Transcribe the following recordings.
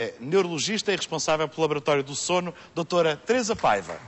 É neurologista e responsável pelo Laboratório do Sono, doutora Teresa Paiva.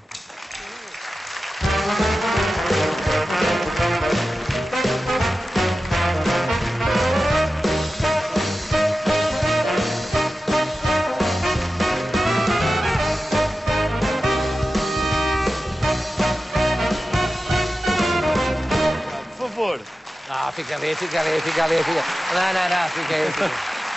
Por favor. No, fica ali, fica ali, fica ali, fica. Não, não, não, fica aí. Fica.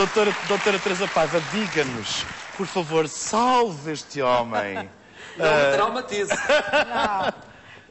Doutora, doutora Teresa Paiva, diga-nos, por favor, salve este homem. Não me traumatize. Não,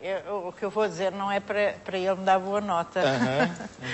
eu- o que eu vou dizer não é para, para ele me dar boa nota.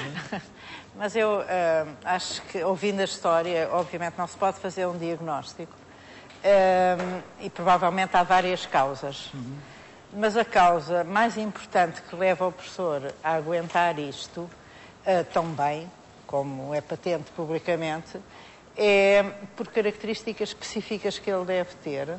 Mas eu ah, acho que, ouvindo a história, obviamente não se pode fazer um diagnóstico. Ah, e provavelmente há várias causas. Mas a causa mais importante que leva o professor a aguentar isto ah, tão bem, como é patente publicamente, é por características específicas que ele deve ter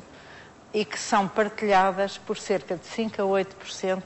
e que são partilhadas por cerca de 5 a 8%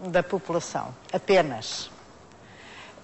da população, apenas.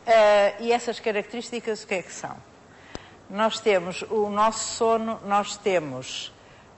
Ah, e essas características o que é que são? Nós temos o nosso sono, nós temos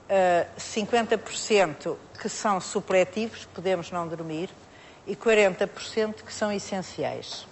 ah, 50% que são supletivos, podemos não dormir, e 40% que são essenciais.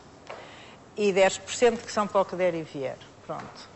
E 10% que são para o que der e vier. Pronto.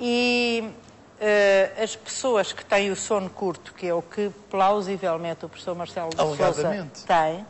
E eh, as pessoas que têm o sono curto, que é o que plausivelmente o professor Marcelo de Sousa tem,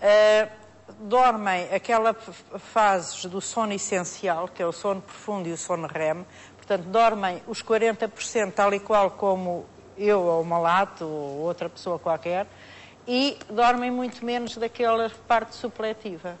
eh, dormem aquela fases do sono essencial, que é o sono profundo e o sono REM, portanto, dormem os 40% tal e qual como eu ou o Malato ou outra pessoa qualquer, e dormem muito menos daquela parte supletiva.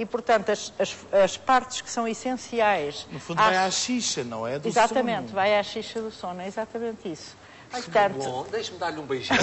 E, portanto, as, as- as partes que são essenciais... No fundo, vai às- à xixa, não é? Do Exatamente, sono. vai à xixa do sono, é exatamente isso. Portanto, Bom, deixa-me dar-lhe um beijinho.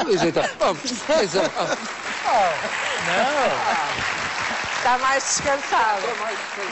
um beijinho, então. Vamos, pois é. Está mais descansado.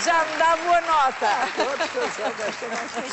Já me dá boa nota.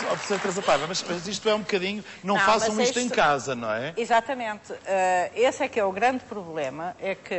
Ó, professora Teresa Paiva, mas, mas isto é um bocadinho... Não, Não, façam mas isto em casa, não é? Exatamente. Eh, esse é que é o grande problema, é que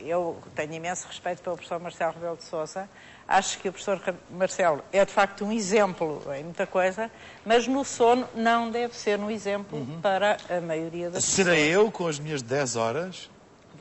eu tenho imenso respeito pelo professor Marcelo Rebelo de Sousa. Acho que o professor Marcelo é, de facto, um exemplo em muita coisa, mas no sono não deve ser um exemplo Uhum. para a maioria das Serei eu com as minhas 10 horas?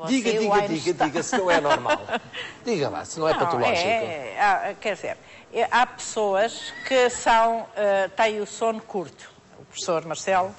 Você, Diga, diga, diga, Einstein. diga, se não é normal. Diga lá, se não é Não, patológico. é- há- quer dizer, é- há pessoas que são, eh, têm o sono curto. O professor Marcelo,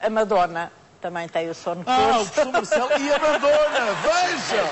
a Madonna também tem o sono Ah, o curto. professor Marcelo e a Madonna, veja!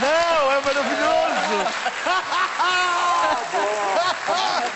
Não, é maravilhoso!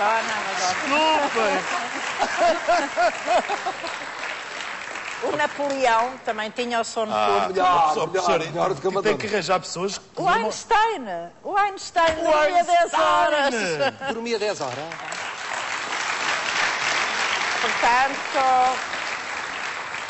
Madonna, Madonna. Desculpem! O Napoleão também tinha o sono Ah, curto. melhor, do que a tem que arranjar pessoas que... O Einstein, o Einstein O dormia 10 horas. Einstein! Dormia 10 horas. Portanto,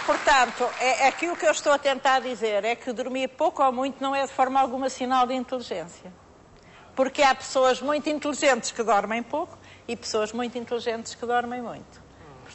portanto é, é aquilo que eu estou a tentar dizer é que dormir pouco ou muito não é de forma alguma sinal de inteligência. Porque há pessoas muito inteligentes que dormem pouco e pessoas muito inteligentes que dormem muito.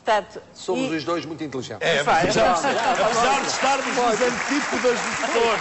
Portanto, Somos e- os dois muito inteligentes. É, apesar, apesar de estarmos nos antípodas do sono.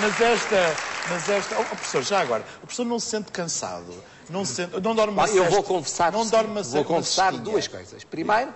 Mas esta... Mas esta... Oh, professor, já agora, o professor não se sente cansado? Não, se sente, não dorme uma Bem, eu vou confessar, Não dorme uma vou confessar duas coisas. Primeiro,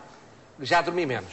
já dormi menos.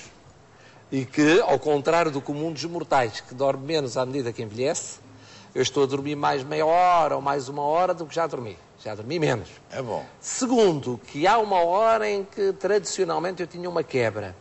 E que, ao contrário do comum dos mortais, que dorme menos à medida que envelhece, eu estou a dormir mais meia hora ou mais uma hora do que já dormi. Já dormi menos. É bom. Segundo, que há uma hora em que tradicionalmente eu tinha uma quebra.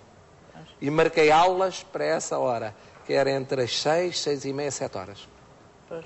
E marquei aulas para essa hora, que era entre as seis, seis e meia, sete horas.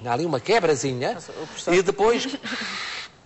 Há ali uma quebrazinha professor- e depois,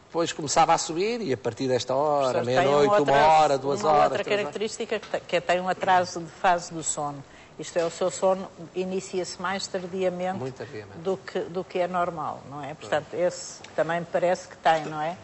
depois começava a subir e a partir desta hora, tem um meia-noite, uma hora, duas uma horas. outra três horas. característica que que tem um atraso de fase do sono. Isto é, o seu sono inicia-se mais tardiamente, Muito tardiamente. Do, que, do que é normal, não é? Portanto, esse também me parece que tem, não é?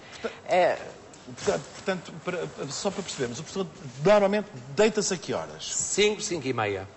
é Portanto, portanto, para- só para percebermos, o professor normalmente deita-se a que horas? Cinco, cinco e meia.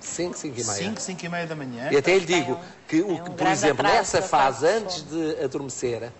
Cinco, cinco e meia. 5, 5 e meia da manhã? E até lhe digo que, o, um por exemplo, nessa fase, antes de adormecer,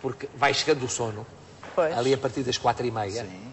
porque vai chegando o sono, Pois. ali a partir das quatro e meia, Sim.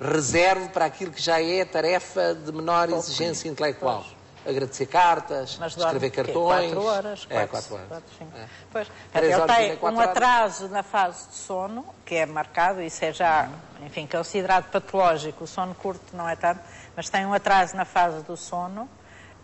Reservo para aquilo que já é tarefa de menor exigência intelectual. agradecer cartas, escrever cartões. Quatro horas. É, quatro, quatro horas. quatro, cinco. É. Pois, ele tem quatro um horas. atraso na fase de sono, que é marcado, isso é já, enfim, considerado patológico. O sono curto não é tanto, mas tem um atraso na fase do sono.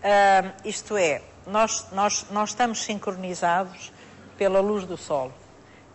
Ah, isto é, nós, nós, nós estamos sincronizados pela luz do Sol.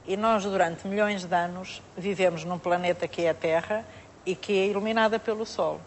E nós, durante milhões de anos, vivemos num planeta que é a Terra e que é iluminada pelo Sol.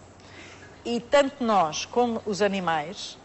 E tanto nós como os animais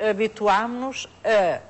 habituámos-nos a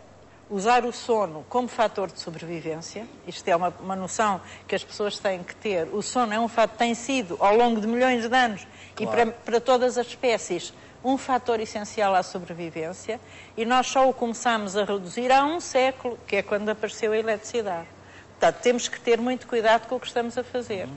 usar o sono como fator de sobrevivência. Isto é uma, uma noção que as pessoas têm que ter. O sono é um fator, tem sido, ao longo de milhões de anos, e para, para todas as espécies, um fator essencial à sobrevivência. E nós só o começámos a reduzir há um século, que é quando apareceu a eletricidade. Portanto, temos que ter muito cuidado com o que estamos a fazer.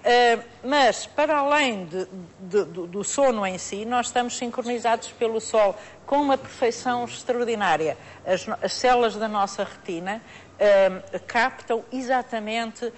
Uh, mas, para além de- de- do, sono em si, nós estamos sincronizados pelo Sol com uma perfeição extraordinária. As, as células da nossa retina uh, captam exatamente uh,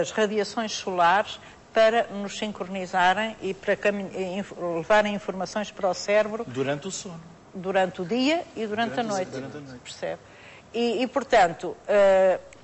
as radiações solares para nos sincronizarem e para inf- levarem informações para o cérebro Durante o sono. durante o dia e durante, Durante a noite. durante a noite. Percebe? E, e, portanto, eh, eh,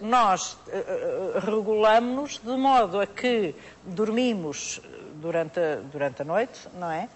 nós eh, eh, regulamos-nos de modo a que dormimos durante a, durante a noite, não é?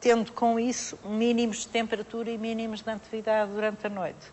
Tendo com isso mínimos de temperatura e mínimos de atividade durante a noite.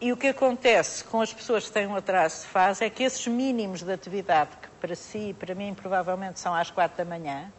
E o que acontece com as pessoas que têm um atraso de fase é que esses mínimos de atividade, que para si e para mim provavelmente são às quatro da manhã,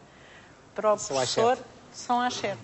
para o São às professor sete. são às sete.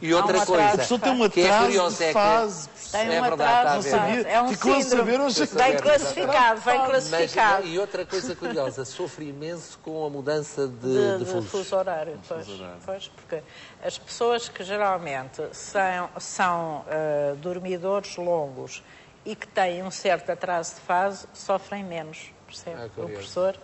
E outra um coisa. A pessoa tem um que é atraso de é que fase. Tem É um verdade, atraso de fase. É um Ficou saber hoje. A Bem classificado, bem Mas, classificado. e outra coisa curiosa, sofre imenso com a mudança de, de, de de fuso horário, pois, pois, porque as pessoas que geralmente são, são ah, dormidores longos e que têm um certo atraso de fase sofrem menos, percebe? Ah, o professor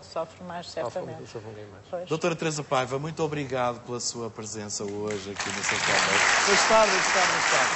sofre mais, certamente. sofre um mais. Pois. Doutora Teresa Paiva, muito obrigado pela sua presença hoje aqui no seu canal. Mais tarde, tarde.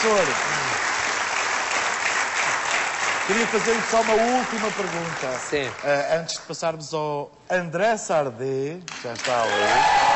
Senhor, queria fazer-lhe só uma última pergunta. Sim. Ah, antes de passarmos ao André Sardé, que já está ali.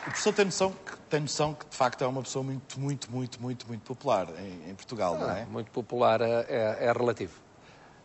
O professor tem noção, tem noção que, de facto, é uma pessoa muito, muito, muito, muito, muito popular em, em Portugal, não é? Muito popular é, é- é relativo.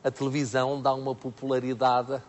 A televisão dá uma popularidade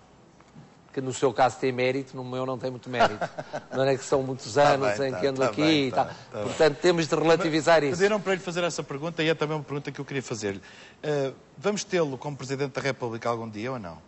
que no seu caso tem mérito, no meu não tem muito mérito. Não é que são muitos anos bem, em tá, que ando tá aqui bem, e tá, tal. tá. Portanto, temos de relativizar isso. Pediram para lhe fazer essa pergunta e é também uma pergunta que eu queria fazer-lhe. Ah, vamos tê-lo como Presidente da República algum dia ou não?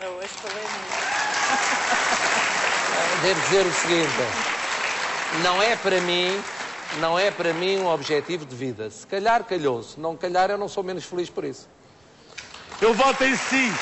Eu hoje falei nisso. Devo dizer o seguinte: não é para mim, não é para mim um objetivo de vida. Se calhar calhou-se, não calhar eu não sou menos feliz por isso. Eu voto em si!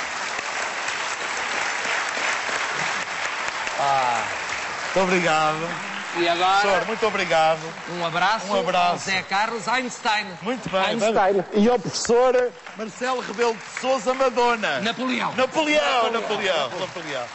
Muito obrigado. E Senhor, agora, muito obrigado. um abraço, Um abraço. ao Zé Carlos Einstein. Muito bem. Einstein. E ao professor Marcelo Rebelo de Souza Madonna. Napoleão. Napoleão, Napoleão, Napoleão.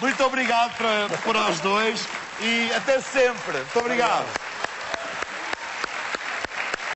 Muito obrigado para, para os dois e até sempre. Muito obrigado.